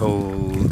cold.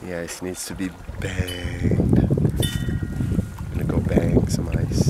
The ice needs to be banged. I'm gonna go bang some ice.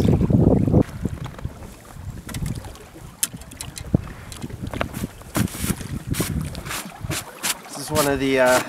This is one of the uh,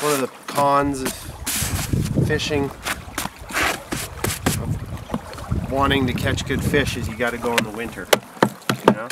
one of the cons of fishing wanting to catch good fish is you got to go in the winter. You know.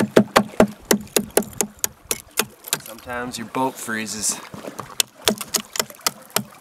Sometimes your boat freezes.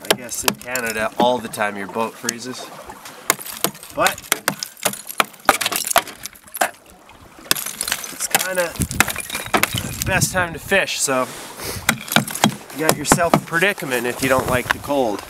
I guess in Canada all the time your boat freezes. But it's kind of the best time to fish, so you got yourself a predicament if you don't like the cold.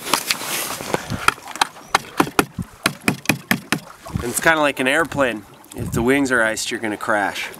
And it's kind of like an airplane. If the wings are iced, you're going to crash.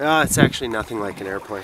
Ah, it's actually nothing like an airplane.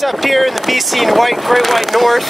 Just up here in the BC and White, Great White North,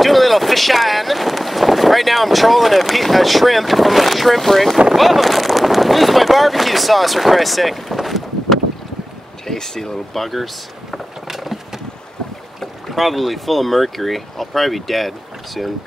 doing a little fishing. Right now I'm trolling a, a shrimp from a shrimp rig. Whoa! Losing my barbecue sauce for Christ's sake. Tasty little buggers. Probably full of mercury. I'll probably be dead soon.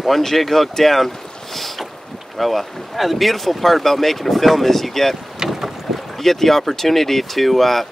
One jig hook down. Oh well. Yeah, the beautiful part about making a film is you get you get the opportunity to uh,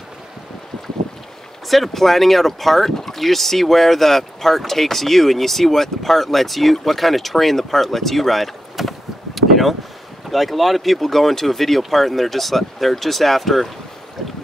instead of planning out a part, you just see where the part takes you, and you see what the part lets you, what kind of terrain the part lets you ride. You know, like a lot of people go into a video part and they're just they're just after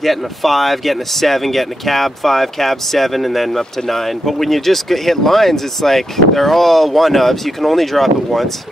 getting a five, getting a seven, getting a cab five, cab seven, and then up to nine. But when you just hit lines, it's like they're all one ofs. You can only drop it once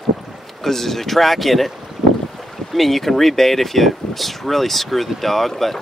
because there's a track in it. I mean, you can rebait if you really screw the dog, but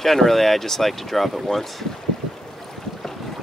generally I just like to drop it once.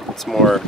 It's more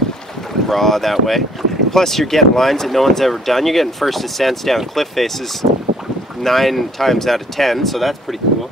raw that way. Plus, you're getting lines that no one's ever done. You're getting first descents down cliff faces nine times out of ten, so that's pretty cool.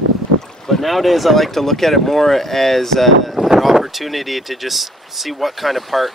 But nowadays, I like to look at it more as uh, an opportunity to just see what kind of part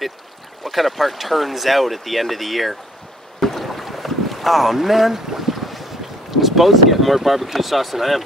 it, what kind of part turns out at the end of the year. Oh man, this boat's getting more barbecue sauce than I am.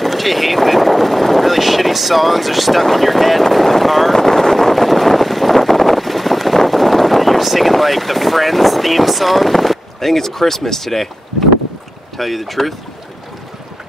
Don't you hate when really shitty songs are stuck in your head in the car? And you're singing like the Friends theme song? I think it's Christmas today. Tell you the truth.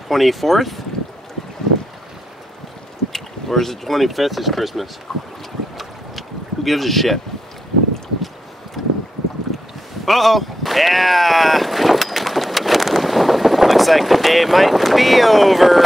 24th? Or is it 25th is Christmas? Who gives a shit? Uh-oh. Yeah. Looks like the day might be over.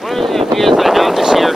One of the ideas I got this year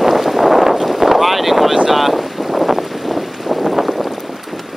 riding was uh,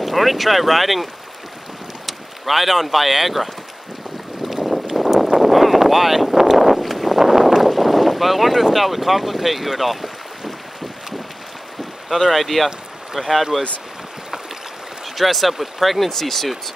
I want to try riding ride on Viagra. Why, but I wonder if that would complicate you at all. Another idea I had was to dress up with pregnancy suits,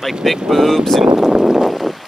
like big boobs, and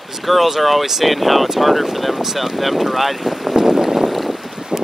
these girls are always saying how it's harder for them them to ride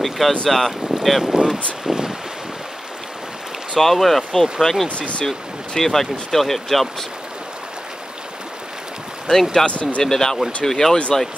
because uh, they have boobs. So I'll wear a full pregnancy suit and see if I can still hit jumps. I think Dustin's into that one too. He always liked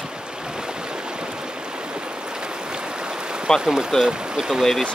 fucking with the with the ladies.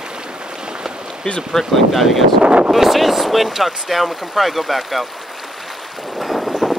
He's a prick like that, I guess. As soon as this wind tucks down, we can probably go back out.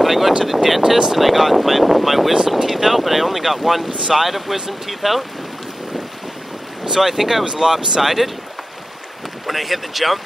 I went to the dentist and I got my, my wisdom teeth out, but I only got one side of wisdom teeth out. So I think I was lopsided when I hit the jump,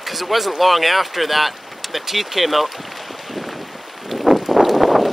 because it wasn't long after that the teeth came out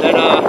that uh,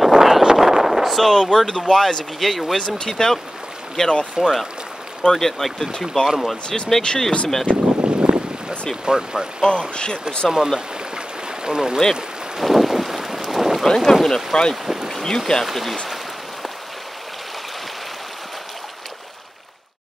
I crashed. So word to the wise, if you get your wisdom teeth out, get all four out. Or get like the two bottom ones. Just make sure you're symmetrical. That's the important part. Oh shit, there's some on the on the lid. I think I'm gonna probably puke after these